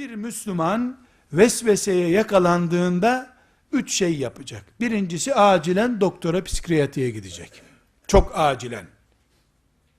Bir Müslüman vesveseye yakalandığında üç şey yapacak. Birincisi acilen doktora psikiyatriye gidecek. Çok acilen.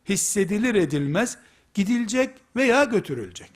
Hissedilir edilmez gidilecek veya götürülecek.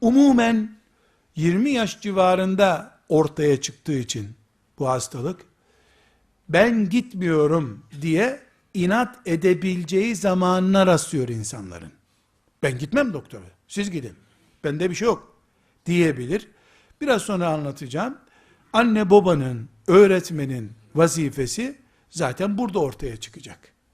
Umumen 20 yaş civarında ortaya çıktığı için bu hastalık ben gitmiyorum diye inat edebileceği zamanına rastlıyor insanların. Ben gitmem doktora. Siz gidin. Bende bir şey yok diyebilir. Biraz sonra anlatacağım. Anne babanın, öğretmenin vazifesi zaten burada ortaya çıkacak.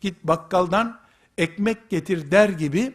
Git bakkaldan ekmek getir der gibi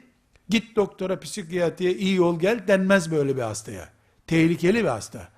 git doktora psikiyatriye iyi ol gel denmez böyle bir hastaya. Tehlikeli bir hasta.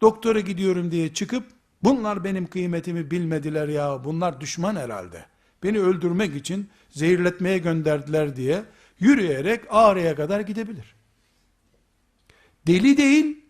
Doktora gidiyorum diye çıkıp bunlar benim kıymetimi bilmediler ya bunlar düşman herhalde. Beni öldürmek için zehirletmeye gönderdiler diye yürüyerek ağrıya kadar gidebilir. Deli değil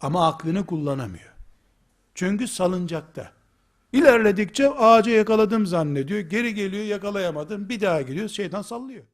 ama aklını kullanamıyor. Çünkü salıncakta. İlerledikçe ağaca yakaladım zannediyor. Geri geliyor yakalayamadım. Bir daha gidiyor şeytan sallıyor.